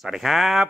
สวัสดีครับ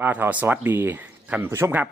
บ่าวเท่าสวัสดีท่านผู้ชมครับ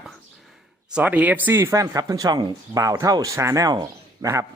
สวัสดีเอฟซีแฟนคลับทั้งช่องบ่าวเท่าชาแนลนะครับ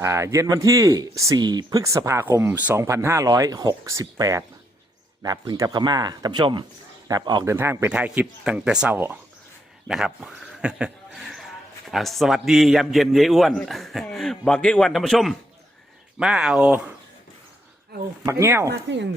อ่าเย็นวันที่ 4 พฤษภาคม 2568 นะครับพึงกลับเข้ามาท่านผู้ชมนะครับออกเดินทางไปถ่ายคลิปตั้งแต่เช้านะครับ อ่าสวัสดียามเย็นยายอ้วน บอกยายอ้วนท่านผู้ชม มาเอา เอามักแง่ว มักยัง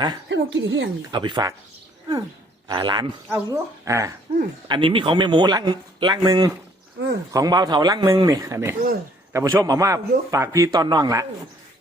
นะถ้าเรากินที่ยังเอาไปฝาก อืมอ่าร้าน เอาอยู่อ่า อืมอันนี้มีของแม่หมูลังลังหนึ่งเออ ของเบาเถาลังหนึ่งนี่อันนี้เออ แต่ผู้ชมบอกว่าเอาอยู่ฝากพี่ตอนน้องละ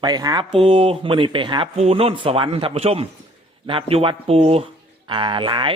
ไปหาปูมื่อนี้ไปหาปูโน่นสวรรค์ท่านผู้ชมนะครับอยู่วัดปูอ่าหลาย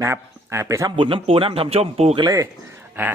นะครับอ่าไปทำบุญน้ำปูน้ำทำชมปูกันเลยอ่า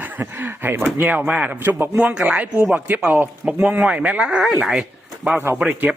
ให้บักแง่วมาท่านผู้ชมบอกม่วงกระหลายปูบอกเก็บเอาบักม่วงง่อยแม่หลายหลายเบาเถาไม่ได้เก็บ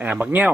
อ่าบักแง่ว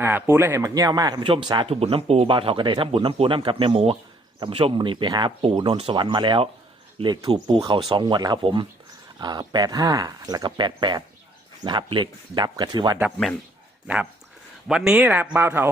อ่าปูเลยให้บักแง่วมากท่านผู้ชมสาธุบุญน้ำปูเบาเถาก็ได้ทำบุญน้ำปูน้ำกับแม่หมูท่านผู้ชมมื่อนี้ไปหาปูโนนสวรรค์มาแล้ว เลขถูกปูเข่าสองงวดแล้วครับผมอ่าแปดห้าแล้วก็แปดแปดนะครับเลขดับก็ถือว่าดับแมนนะครับ วันนี้นะครับบ่าวเถา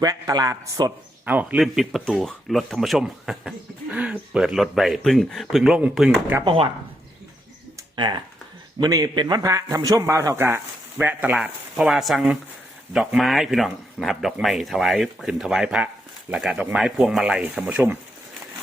แวะตลาดสด เอาลืมปิดประตูรถธรรมชม เปิดรถไปพึ่งพึ่งลงพึ่งกลับมาหอดอ่ามื่อนี้เป็นวันพระธรรมชมบ่าวเถากะ แวะตลาดเพราะว่าสั่ง ดอกไม้พี่น้องนะครับ ดอกไม้ถวายขึ้นถวายพระแล้วก็ดอกไม้พวงมาลัยธรรมชม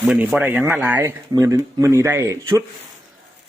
มือนี้บ่ได้หยังมาหลาย มือนี้มือนี้ได้ชุด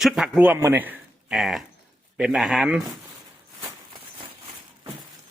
ชุดผักรวมมือนี่อ่าเป็นอาหาร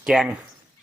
แกง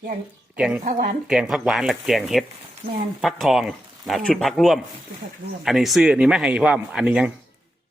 แกงแกงผักหวานแกงผักหวานและแกงเห็ดแมนผักทองนะชุดผักร่วมผักรวม อันนี้ซื้ออันนี้ไม่ให้ความอันนี้ยัง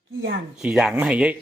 กี่อย่างขี่ยางไม่ให้ยาย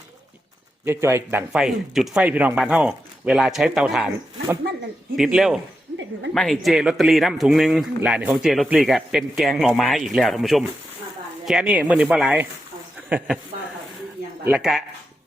ยายจอยดังไฟ จุดไฟพี่น้องบ้านเฮาเวลาใช้เตาถ่าน มันมันติดเร็วมันติดมันไม่ให้เจลอตเตอรี่น้ำถุงหนึ่งลายนี้ของเจลอตเตอรี่ก็เป็นแกงหน่อไม้อีกแล้วท่านผู้ชม แค่นี้มื่อนี้บ่หลาย แล้วก็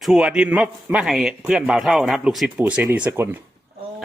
ชัวดินมามาให้เพื่อนบ่าวเท่านะครับ ลูกศิษย์ปู่เสรีสกล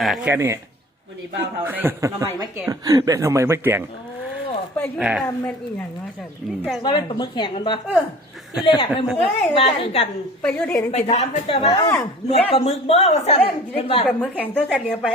อ่าแค่นี้วันนี้บ้าวเท่าได้หน้ำใหม่ไม่แกงได้ทำไมไม่แกงโอ้ ไปอยุ่งามแมนอีหยังเนาะฉันแต่ว่าเป็นปลาหมึกแข็งกันปะเออ ที่แรกไม่หมูเอ้ยมาถึงกัน ไปอยุ่งเห็นไปถามพระเจ้าว่าเอ้าเหมือนปลาหมึกบ่ว่าจะสั่นเล่นจะได้เป็นกินว่าปลาหมึกแข็งตัวจะเหลียวไป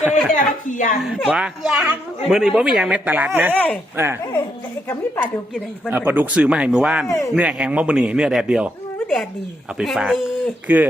เจ๊แกมาขี่ยางว่าอยางมื่อนี้บ่มีอย่างในตลาดนะอ่าเอ้ยก็มีปลาดุกกินไอ้เอาปลาดุกซื้อมาให้มือว่าน เออ เนื้อแห้งมามื่อนี้เนื้อแดดเดียว อู้แดดดีเอาไปฝาก แห้งดีคือ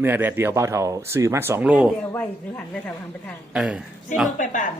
เนื้อแดดเดียวเบ้าเท่าซื้อมาสองโล เดี๋ยวไว้หรือหันไปทางทางไปทาง เออซื้อเอามึกไปป่าน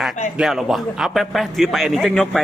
ตากแล้วเราบอกเอาไปไปถือไปอันนี้จังยกไป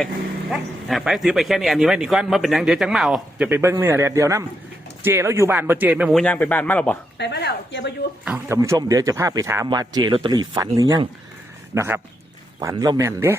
ไปอ่าไปถือไปแค่นี้อันนี้ไว้นี่ก่อนมาเป็นหยังเดี๋ยวจังมาเอาจะไปเบิ้งเนื้อแดดเดียวน้ำเจแล้วอยู่บ้านบ่เจแม่หมูยังไปบ้านมาแล้วบ่ไปบ้านแล้วเจ๊บายุเอาท่านผู้ชมเดี๋ยวจะพาไปถามว่าเจลอตเตอรี่ฝันหรือยังนะครับฝันแล้วแม่นเด้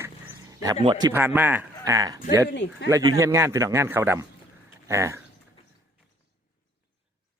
นะครับงวดที่ผ่านมาอ่าเดี๋ยวเราอยู่เงียนงานเป็นดอกงานขาวดำอ่า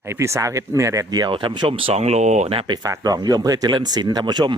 ให้พี่สาวเฮ็ดเนื้อแดดเดียวท่านผู้ชมสองโลนะไปฝากดองโยมเพื่อเจริญศิลป์ท่านผู้ชม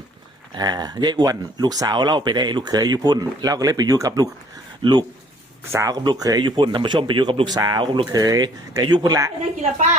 อ่ายายอ้วนลูกสาวเล่าไปได้ลูกเขยอยู่พุ่นเราก็เลยไปอยู่กับลูกลูกสาวกับลูกเขยอยู่พุ่นท่านผู้ชมไปอยู่กับลูกสาวกับลูกเขยก็อยู่พุ่นละไปนั่งกินละป้า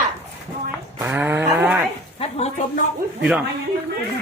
ป้าพัดหอยดพัดหอยสมนกอุ้ยพี่น้องไปยังไม่มา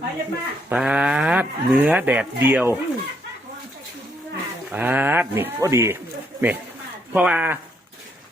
ไปเรียบมาปาดเนื้อแดดเดียวปาดนี่ก็ดีนี่เพราะว่า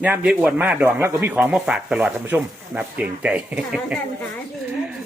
ย่ามยายอ้วนมาดองแล้วก็มีของมาฝากตลอดท่านผู้ชมนับเก่งใจ หานั่นหาดี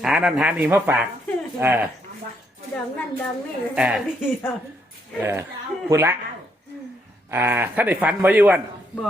หานั่นหานี่มาฝากเออ ดองนั่นดองนี่เออดีดองเออพูดละ อ่าถ้าได้ฝันบ่ยายอ้วนบ่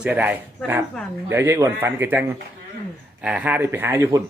เสียดายนะครับ บ่ได้ฝัน เดี๋ยวยายอ้วนฝันก็จังอ่าห้าได้ไปหาอยู่พุ่น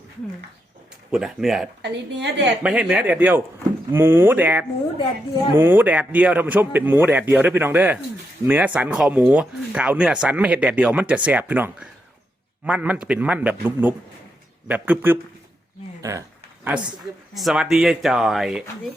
พุ่นอะเนื้ออันนี้เนื้อแดดไม่ใช่เนื้อแดดเดียว หมูแดด หมูแดดเดียวหมูแดดเดียวท่านผู้ชมเป็นหมูแดดเดียวเด้อพี่น้องเด้อเนื้อสันคอหมูถ้าเอาเนื้อสันไม่เห็ดแดดเดียว มันจะแซ่บพี่น้อง มันมันจะเป็นมันแบบนุบๆแบบกรึบๆเอออะสสวัสดียายจอย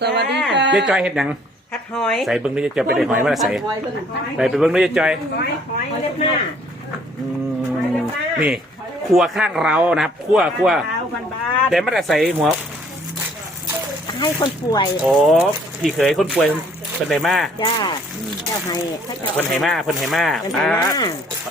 สวัสดีค่ะยายจอยเห็ดหยังพัดหอยใส่เบิ้งด้วยยายจอยไปได้หอยมาแล้วใส่หอยเพิ่นหอยไปไปเบิ้งด้วยยายจอยหอยหอยเล็บหน้าอืมนี่ ครัวข้างเรานะครับครัวครัวเท้าพันบาทแต่ไม่ได้ใส่หัวให้คนป่วยโอ้พี่เคยคนป่วยคนไหนมาจ้าเจ้าให้พระเจ้าคนไหนมาคนไหนมาเพิ่นให้มาอ่า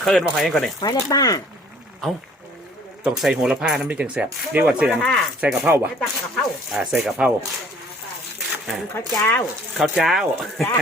เคินมาหอยยังก่อนเนี่ยหอยเล็บบ้าเอ้าต้องใส่โหระพาน้ำไม่จังแสบเรียกว่าเสียงโหระพาใส่กะเพราบ่ะให้ตักกะเพราอ่าใส่กะเพราอ่าข้าวเจ้าข้าวเจ้าจ้า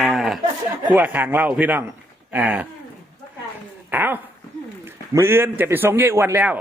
อ่าคั่วขางเหล้าพี่น้องอ่า เอามืออื่นจะไปส่งยายอ้วนแล้ว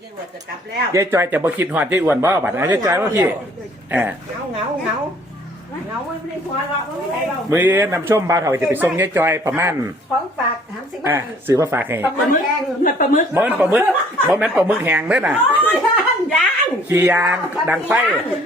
เจ๊บวชจะกลับแล้วยายจอยจะบ่คิดหอดยายอ้วนบ่บัดนะยายจอยว่าพี่เออเหงาเหงาเหงาเหงาไม่ได้หัวเราะไม่ได้เรามือนำชมบ่าวเถาจะไปส่งยายจอยประมาณของฝากถามสิอ่าว่าซื้อมาฝากให้ปลาหมึกน่ะปลาหมึกบ่แม่นปลาหมึกบ่แม่นปลาหมึกแห้งเด้อน่ะย่างขี้ยางดังไฟ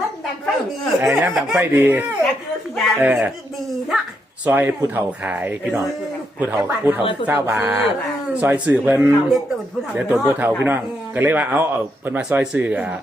มันดังไฟดีเอ้ยย่างดังไฟดีย่างคือสิย่างเออ ดีนะ ซอยผู้เฒ่าขายพี่น้องผู้เฒ่าผู้เฒ่าเศร้าบาทซอยสื่อเพิ่นเด็ดตูดผู้เฒ่าเดี๋ยวตัวผู้เฒ่าพี่น้องก็เลยว่าเอาเอาเพิ่นมาซอยสื่ออะ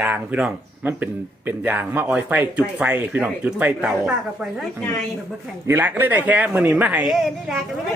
ยางพี่น้อง มันเป็นเป็นยางมาออยไฟจุดไฟพี่น้องจุดไฟเตาป้าก็ไปเลยไงแบบบ่แข็งนี่ละก็เลยได้แค่มื้อนี้มาให้ เอ๊ะนี่แหละก็ไม่ได้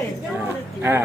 อ่า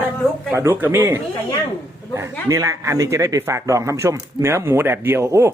ปลาดุกก็มี กระย่างอะนี่ละอันนี้จะได้ไปฝากดองท่านผู้ชม เนื้อหมูแดดเดียวโอ้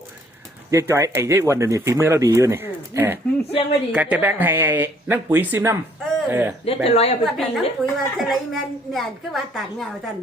ยายจอยไอ้ยายอ้วนเดี๋ยวนี้ฝีมือเราดีอยู่นี่เออเสียงไม่ดีก็จะแบ่งให้ไอ้นักปุ๋ยซิมน้ำเออเดี๋ยวแบ่จะงร้อยเอาไปว่าแต่ปิ้งน้ำเนี่ยปุ๋ยว่าจะไรแม่นเนี่ยคือว่าต่างเงาท่าน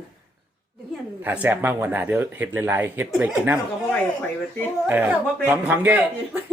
เดี๋ยวเฮียนถ้าแซ่บมากกว่าน่ะเดี๋ยวเห็ดหลายๆเห็ดไว้กินน้ำ ก็บ่ไหวข่อยว่าติเออของของยาย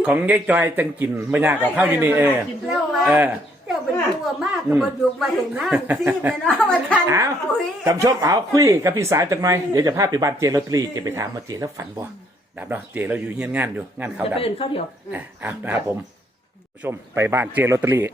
ของยายจอยจังกินไม่ยากกับข้าวอยู่นี่เออ แล้วว่าเออเจ้าเป็นตัวมากก็บ่อยู่มาเห็นหน้าซีบเลยเนาะว่าท่านเอาปุ๋ยท่านผู้ชมเอาคุยกับพี่สาวจังหน่อยเดี๋ยวจะพาไปบ้านเจลอตเตอรี่จะไปถามว่าเจแล้วฝันบ่ ดับเนาะเจเราอยู่เฮียนงานอยู่งานเขาวจะดำไปเอิ้นข้าวเดียวอะเอานะครับผมผู้ชมไปบ้านเจลอตเตอรี่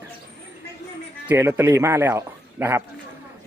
เจลอตเตอรี่มาแล้วนะครับ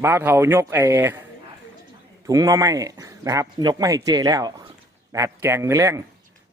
บ้าวเถายกไอถุงหน่อไม้นะครับ ยกมาให้เจแล้วนะครับแกงมือแรง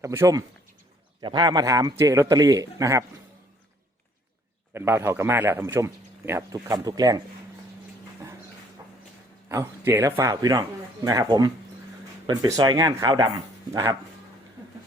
ท่านผู้ชม จะพามาถามเจลอตเตอรี่นะครับ เป็นบ้าวเถากับมาแล้วท่านผู้ชมนี่ครับทุกคำทุกแรงเอาเจแล้วฝ้าวพี่น้องนะครับ ผมเป็นไปซอยงานขาวดำนะครับ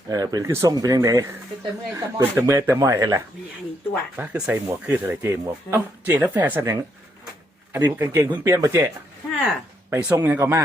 เออเป็นคือส่งเป็นยังไงเป็นแต่เมื่อยแต่มอเป็นยตะเมยตะม้อยเห็นแหละมีอันนี้ตัวป้าคือใส่หมวกคืออะไรเจหมวกเอ้าเจแล้วแฟชั่นอย่างอันนี้กางเกงเพิ่งเปลี่ยนป่ะเจค่ะไปส่งยังก็มา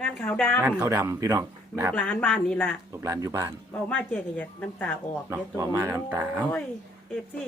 งานขาวดำงานเขาวดำพี่น้องนะลูครับกหลานบ้านนี่ล่ะลูกหลานอยู่บ้าน เบามาเจ๊ก็อยากน้ำตาออกเนาะดี๋ยวตัวเว้ามาน้ำตาเอ้าโอ้ยเอฟซี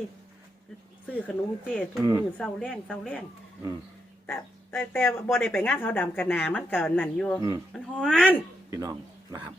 ซื้อขนมเจ๊ทุกอืม มื้อเศร้าแรงเศร้าแรง อืม แต่แต่แต่บ่ได้ไปงานขาวดำกันนามันก็นั่นอยู่ อืม มันฮ้อน พี่น้องนะครับ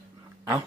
เอ้า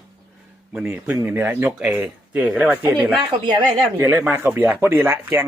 มื่อนี้เพึ่งนี่แหละยกเอเจก็เรียกว่าเจอันนี้นี่แหมาละเขาเบียร์ไว้แล้วนี่เจเลยมาเขาวเบียร์พอดีละแกง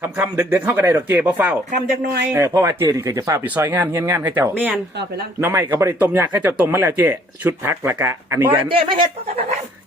คำคำๆดึกๆเข้าก็ได้ดอกเจบ่เฝ้าคำจักหน่อยเออเพราะว่าเจนี่ก็จะเฝ้าไปซอยงานเฮียนงานให้เจ้าแม่นเอาไปล้างหน้องไม้ก็บ่ได้ต้มยากให้เจ้าต้มมาแล้วเจชุดพักละกะอันนี้บ่ยันเจ๊ไม่เฮ็ด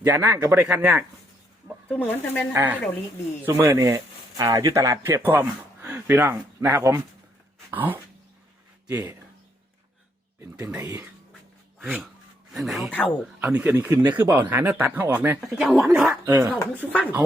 ยานั่งก็บ่ได้ขั้นยากทุกมื้อมันจะแม่นอ่า ให้เราลีกดีซูเมอร์นี่อ่าอยู่ตลาดเพียบพร้อม พี่น้องนะครับผม เอาเจเป็นจังไดเฮ้ย จังไดเท่าเอานี่คือนี่ขึ้นเนี่ยคือบ่เอาหาเนื้อตัดเขาออกเนี่ยก็ยังหวานเนาะเออเท่าหูสุฟังเอา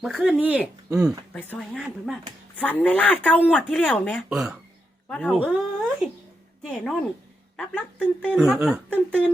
เมื่อคืนนี้อืมไปซอยงานเพิ่นมาฝันเวลาเก่างวดที่แล้วแหมเออ ว่าเท่าโอ้ เอ้ยเจ๊นอนรับรับตื่นตื่นเออรับเออรับตื่นตื่น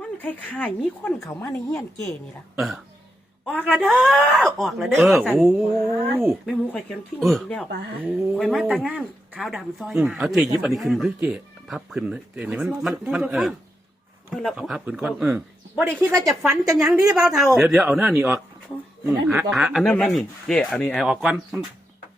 มันคล้ายๆมีคนเข้ามาในเฮียนเจนี่ล่ะ เออ ออกละเด้อออกละเด้เออว่าซั่นโอ้ไม่มูข่อยเขียนขี้เอออีกแล้วป้าข่อยมาแต่งงานขาวดำซอยอืมหลเอาเจหยิบอันนี้ขึ้นหรือเจพับขึ้นเลยเจนี่มันมันมันเออ ข่อยรับเอาพับขึ้นก่อนเออบ่ได้คิดว่าจะฝันจะหยังที่เบาเท่าเดี๋ยวเดี๋ยวเอาหน้านี่ออกอืมอันนั้นหาบอกหาอันนั้นมานี่เจอันนี้เอาออกก่อนมัน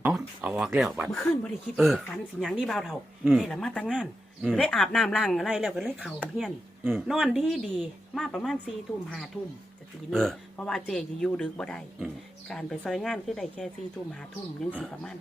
เอาเอาออกแล้วบัด เมื่อคืนบ่ได้คิดเออว่าจะฝันสิหยังที่เบาเท่าอืมนี่ละมาแต่งงานอืมได้อาบน้ำล้างอะไรแล้วก็เลยเข้าเฮียน อืม นอนดีดีมาประมาณสี่ทุ่มห้าทุ่มจะตีหนึเองอเพราะว่าเจจะอยู่ดึกบ่ได้ อืม การไปซอยงานคือได้แค่สี่ทุ่มห้าทุ่มยังสิประมาณ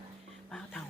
บ้าวเท่า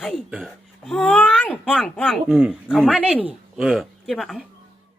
เอ้ยเออห้องห้องห้องอืมเขามาได้นี่ เออ เจ๊ว่าเอ้า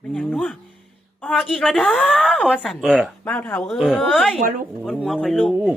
เป็นหยังเนาะออกอีกแล้วเด้อว่าสั่นเออ บ้าวเท่าเอ้เออยหัวลูกหัวหัวข่อยลูก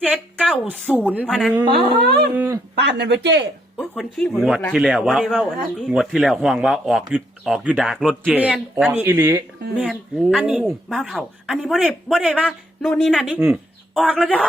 เจ็ดเก้าศูนย์พะนะอืมป้านนั่นบ่เจ้โอ้ยคนขี้หัวลูงวกดนะที่แล้วว่า บ่ได้เว้าอันนั้นดิ งวดที่แล้วห่วงว่าออกอยุดออกอยุดากรถเจแม่นออัอนกนี้ อิลี แม่นโอ้อันนี้บ้าวเท่า อันนี้บ่ได้บ่ได้ว่านู่นนี่นั่นดิอืม ออกแล้วเด้อ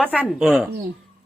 ว่าสั่นเออ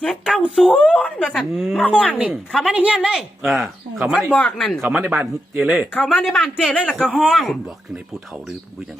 เจ็ดเก้าศูนย์ว่าสั่นอืม มาห่วงนี่เขามาในเฮียนเลย อ่าเขามาคนบอกนั่น เขามาในบ้านเจเล่เขามาในบ้านเจเลยแล้วก็ห้องคนบอกถึงในผู้เฒ่าหรือผู้ยัง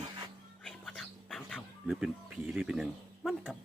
เฮ้ยบ่เท่าบ้าวเท่า หรือเป็นผีหรือเป็นยัง มันกับ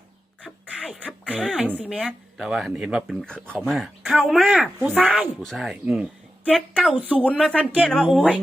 ขับค่ายขับค่ายอืม สิแม่แต่ว่าเห็นว่าเป็นเขามาเข้ามาผู้ชายผู้ชายอืมเจ็ดเก้าศูนย์มาสั่นเกตว่าโอ้ย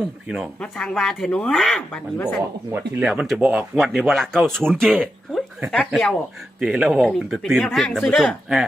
มพี่น้อง มาสั่งว่าเถอะเนาะบัดมันนี้บมาอสั่นกงวดที่แล้วมันจะบอกออกงวดนี้บลักเก้าศูนย์เจ อุ้ย แป๊บเดียว เจแล้วบอกเป็นเป็นตื่นแนวเต้นทางท่านซื้อผู้เด้ชอมอ่า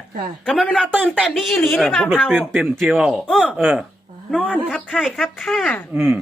ก็มันเป็นว่าตื่นเต้นนี่อีหลีเออนี่ผบ้ามแบบเท่าตื่นเต้นเจว่าเออ เออ นอนขับค่ายขับค่าอืม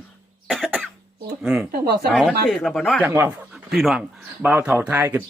อืม ต้องบอกสเอามันถึกแล้วบ่เนาะจังว่าพี่น้องบ่าวเฒ่าทายกัน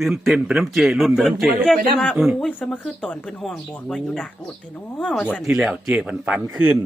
ตื่นเต้นเป็นน้ำเจรุ่นเป็นน้ำเจ เจ๊จะมาอืมอุ้ยสมาคือตอนเพิ่นห้องบอกว่าอยู่ดักรถเถอะเนาะว่างวดสั่น ที่แล้วเจพันฝันขึ้น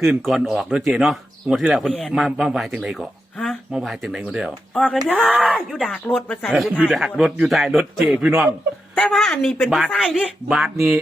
ขึ้นก่อนออกเนาะเจเนาะงวดที่แล้วเพิ่นแม่น มาบ้าวายจังไรก็ ฮะเมื่อวานจังไหนก็เดียวออกกันได้อยู่ดากรถมาใส่อยู่ดักรถอยู่ท้ายรถเจพี่น้อง แต่ว่าอันนี้เป็นผู้ชายดิบาทนี้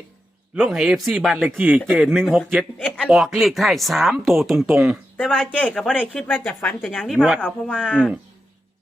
ลงให้เอฟซีบ้านเลขที่เจหนึ่งหกเจ็ดแม่นออกเลขท้ายสามตัวตรงแต่ว่าเจ๊ก็บ่ได้คิดว่าจะฝันแต่อย่างนี้งบ่วดเขาเพราะว่าๆอืม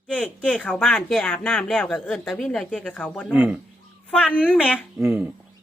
เจ๊เจ๊เข้าบ้านเจ๊อาบน้ำแล้วก็เอิ้นตะวินแล้วเจ๊ก็เข้าบ่นอือนมฝันแหมอืม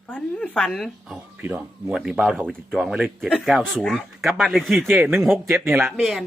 ฝันฝันเอาพี่น้องงวดนี้บ้าวเถาจะจองไว้เลยเจ็ดเก้าศูนย์กับบ้านเลขที่เจหนึ่งหกเจ็ดนี่แหละเมียน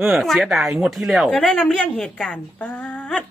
เออ เสียดายงวดที่แล้ว ก็ได้ลำเลียงเหตุการณ์ป๊าด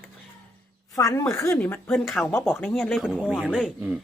ฝันเมื่อคืนนี่มันเพิ่นเข้ามาบอกในเฮียนเลยเพิ่นห่วงเลย อืม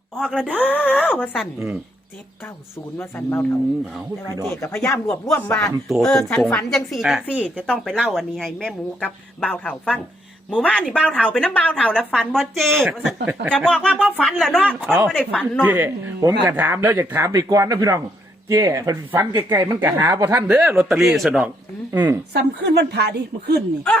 ออกแล้วเด้อว่าสั่นอืมเจ็ดเก้าศูนย์ว่าสั่นเบาเท่า อืมเอาแต่ว่าพี่น้อเจ๊ง ก็พยายามรวบรวมว่าสามตัวเออตรงๆฉันฝันจังสี่อะ จังสี่ จะต้องไปเล่าอันนี้ให้แม่หมูกับเบาเท่าฟังหมู่บ้านนี่เบาเท่าเป็นน้ำเบาเท่าแล้วฝันบ่เจ๊ว่าซั่นจะบอกว่าบ่ฝันแล้วเนาะคนไม่ได้ฝันเนาะเจ้ผมก็ถามแล้วอยากถามไปก่อนนะพี่น้อง เจ้เพิ่นฝันใกล้ๆมันก็หาบ่ทันเด้อลอตเตอรี่สนองอืม ซ้ำขึ้นวันพาดิเมื่อคืนนี่เอ้อ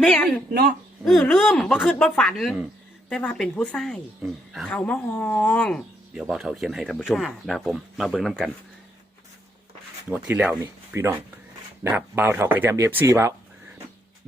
แม่นเนาะเออลืมบ่คิดบ่ฝัน อืม แต่ว่าเป็นผู้ชายอืมเอาเขามาห้อง เดี๋ยวเบาเท่าเขียนให้ท่านผู้ชมค่ะ นะครับผมมาเบิ่งน้ำกันงวดที่แล้วนี่ พี่น้องนะครับเบาเท่าไก่จำเอฟซีเบา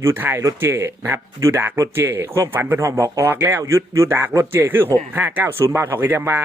อยู่ท้ายรถเจนะครับอยู่ดากรถเจความฝันเพิ่นห้องบอกออกแล้วยุดอยู่ดากรถเจคือหกห้าเก้าศูนย์เบาเท่าไก่จำมา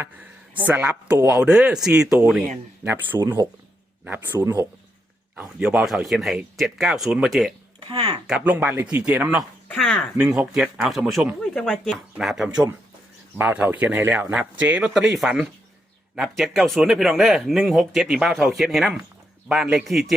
สลับตัวเอาเด้อซีตัวนี่นะครับศูนย์หกนะครับศูนย์หกเอาเดี๋ยวเบาเท่าเขียนให้เจ็ดเก้าศูนย์มาเจค่ะ กับโรงพยาบาลเลขที่เจน้ำเนาะค่ะหนึ่งหกเจ็ดเอาท่านผู้ชม โอ้ยจังหวะเจ็บนะครับท่านผู้ชมบ่าวเท่าเขียนให้แล้วนะครับ เจลอตเตอรี่ฝันนะครับเจ็ดเก้าศูนย์ได้พี่น้องเด้อหนึ่งหกเจ็ดนี่บ่าวเท่าเขียนให้น้ำบ้านเลขที่เจ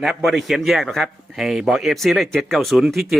นะครับบ่ได้เขียนแยกหรอกครับ ให้บอกเอฟซีเลยเจ็ดเก้าศูนย์ที่เจ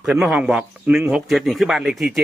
เพื่อนมาห้องบอกหนึ่งหกเจ็ดนี่คือบ้านเลขที่เจ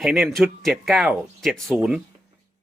ให้เน้นชุดเจ็ดเก้าเจ็ดศูนย์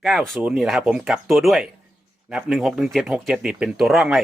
เก้าศูนย์นี่แหละครับ ผมกลับตัวด้วยนะครับหนึ่งหกหนึ่งเจ็ดหกเจ็ดนี่เป็นตัวร่องไว้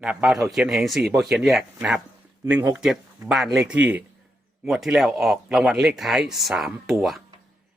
นะครับบ่าวเท่าเขียนให้สี่บ่เขียนแยกนะครับหนึ่งหกเจ็ดบ้านเลขที่ งวดที่แล้วออกรางวัลเลขท้ายสามตัว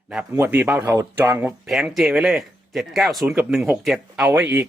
นะครับงวดนี้เบ้าเท่าจองแผงเจไว้เลยเจ็ดเก้าศูนย์กับหนึ่งหกเจ็ดเอาไว้อีก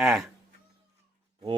อ่าโอ้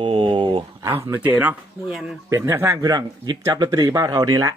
เอาเนอะเจเนาะเนียน เป็นแนวทางพี่น้องหยิบจับลอตเตอรี่เบ้าเท่านี้ละ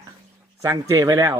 สั่งเจไว้แล้ว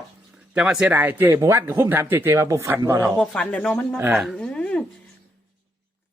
จะมาเสียดายเจเมื่อวานกับพุ่มถามเจเจว่าบุฟันบ่เท่าโอ้บ่ฝันเดี๋ยวเนาะมันมาฝันอ่าอืม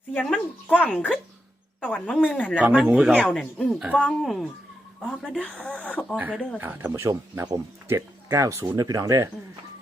เสียงมันกล้องขึ้นตอนวังหนึงหันหลักล้องในหูบางเขาเดียวนั่นอืมอ่า กล้อง ออกแล้วเด้อออกแล้วเด้ออ่าท่านผู้ชมนะครับผมเจ็ดเก้าศูนย์นะพี่น้องเด้ออ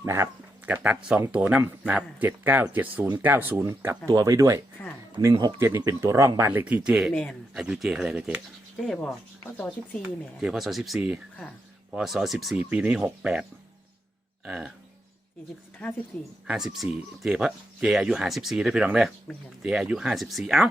นะครับกระตัดสองตัวน้ำนะครับเจ็ดเก้าเจ็ดศูนย์เก้าศูนย์กับตัวไว้ด้วยค่ะหนึ่งหกเจ็ดนี่เป็นตัวร่องบ้านเลขที่เจ แม่น อายุเจเท่าไหร่ก็เจ เจ๊บอกพ่อต่อสิบสี่แหมเจพศสิบสี่ค่ะ พศสิบสี่ปีนี้หกแปด อ่าสี่สิบห้าสิบสี่ห้าสิบสี่เจพระเจอายุห้าสิบสี่ได้อพี่น้องเด้อแม่นเจอายุห้าสิบสี่เอ้า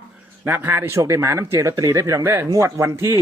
นะครับหาได้โชคได้หมาน้ำเจลอตเตอรี่ได้อพี่น้องเด้องวดวันที่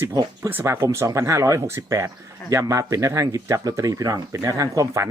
สิบหกพฤษภาคมสองพันห้าร้อยหกสิบแปดย้ำมาเป็นแนวทางหยิบจับลอตเตอรี่พี่น้อง เป็นแนวทางความฝัน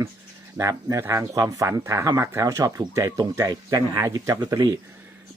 นะครับแนวทางความฝันถ้าห้ามักถ้าเขาชอบถูกใจตรงใจจังหาหยิบจับลอตเตอรี่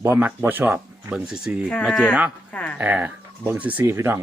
บ่มักบ่ชอบเบิ่งซื่อๆนะเจเนาะค่ะ เออเบิ่งซื่อๆพี่น้อง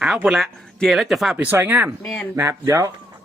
เอาพุ่นละเจแล้วจะฟ้าไปซอยงาน แม่น นะครับเดี๋ยว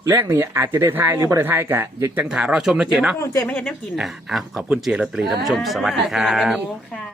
แรกนี่อาจจะได้ทายหรือบ่ได้ทายกะอยากจังถารอชมนะเจเนาะดี๋ยวคงเจไม่เห็นแนวกิน อะเอาขอบคุณเจลอตเตอรี่ท่านผู้ชมสวัสดีครัสวัสบดีค่ะ